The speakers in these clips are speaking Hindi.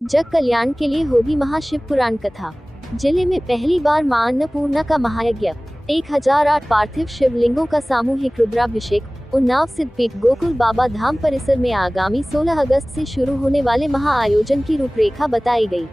जग कल्याण के लिए होगी महाशिव पुराण कथा। ज़िले में पहली बार माँ अन्नपूर्णा का महायज्ञ। एक हज़ार आठ पार्थिव शिवलिंगों का सामूहिक रुद्राभिषेक। उन्नाव सिद्धपीठ गोकुल बाबा धाम परिसर में आगामी 16 अगस्त से शुरू होने वाले महाआयोजन की रूपरेखा बताई गई।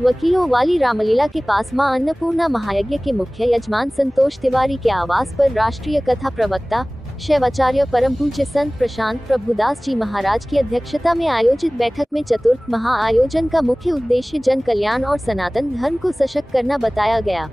वकीलों वाली रामलीला के पास माँ अन्नपूर्णा महायज्ञ के मुख्य यजमान संतोष तिवारी के आवास पर राष्ट्रीय कथा प्रवक्ता शैवाचार्य परम पूज्य संत प्रशांत प्रभुदास जी महाराज की अध्यक्षता में आयोजित बैठक में चतुर्थ महाआयोजन का मुख्य उद्देश्य जन कल्याण और सनातन धर्म को सशक्त करना बताया गया।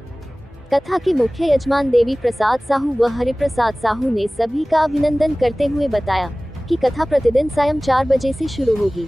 कथा के मुख्य यजमान देवी प्रसाद साहू व हरि प्रसाद साहू ने सभी का अभिनंदन करते हुए बताया कि कथा प्रतिदिन सायं चार बजे से शुरू होगी।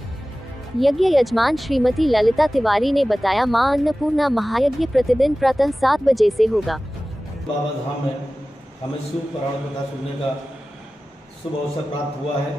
यज्ञ यजमान श्रीमती ललिता तिवारी ने बताया, माँ अन्नपूर्णा महायज्ञ प्रतिदिन प्रातः सात बजे से होगा। बाबा धाम में हमें शुभ पुराण कथा सुनने का शुभ अवसर प्राप्त हुआ है।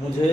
मुझे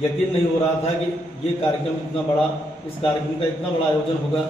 यकीन नहीं हो रहा था कि ये कार्यक्रम इतना बड़ा इस कार्यक्रम का इतना बड़ा आयोजन होगा।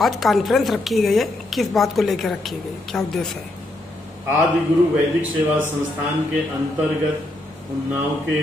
आज कॉन्फ्रेंस रखी गई है। किस बात को लेकर रखी गई? क्या उद्देश्य है? आदि गुरु वैदिक सेवा संस्थान के अंतर्गत उन्नाव के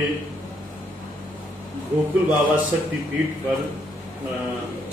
गोकुल बाबा शक्ति पीठ पर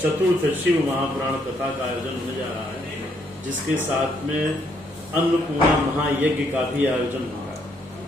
चतुर्थ शिव महापुराण कथा का आयोजन होने जा रहा है। जिसके साथ में अन्नपूर्णा महायज्ञ का भी आयोजन होगा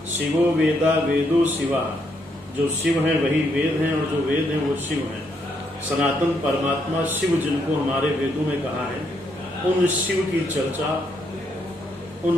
शिवो वेदा वेदो शिवा, जो शिव है वही वेद हैं और जो वेद हैं वो शिव हैं। सनातन परमात्मा शिव जिनको हमारे वेदों में कहा है, उन शिव की चर्चा, उन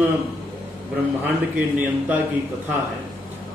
ब्रह्मांड के नियंता की कथा है,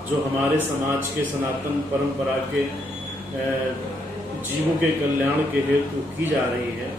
जो हमारे समाज के सनातन परंपरा के जीवों के कल्याण के हेतु की जा रही है।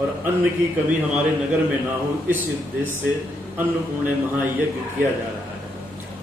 और अन्न की कमी हमारे नगर में ना हो, इस उद्देश्य से अन्नपूर्ण महायज्ञ किया जा रहा है।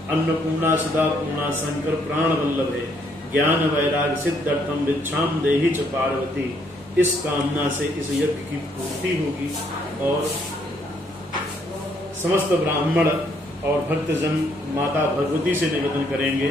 अन्नपूर्णा सदा पूर्णा शंकर प्राण वल्लभ है ज्ञान वैराग सिद्धर्थम विच्छाम देही च पार्वती। इस कामना से इस यज्ञ की पूर्ति होगी और समस्त ब्राह्मण और भक्तजन माता भगवती से निवेदन करेंगे,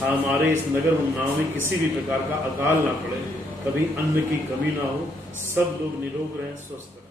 हमारे इस नगर उन्नाव में किसी भी प्रकार का अकाल ना पड़े, कभी अन्न की कमी ना हो, सब लोग निरोग रहें, स्वस्थ रहें।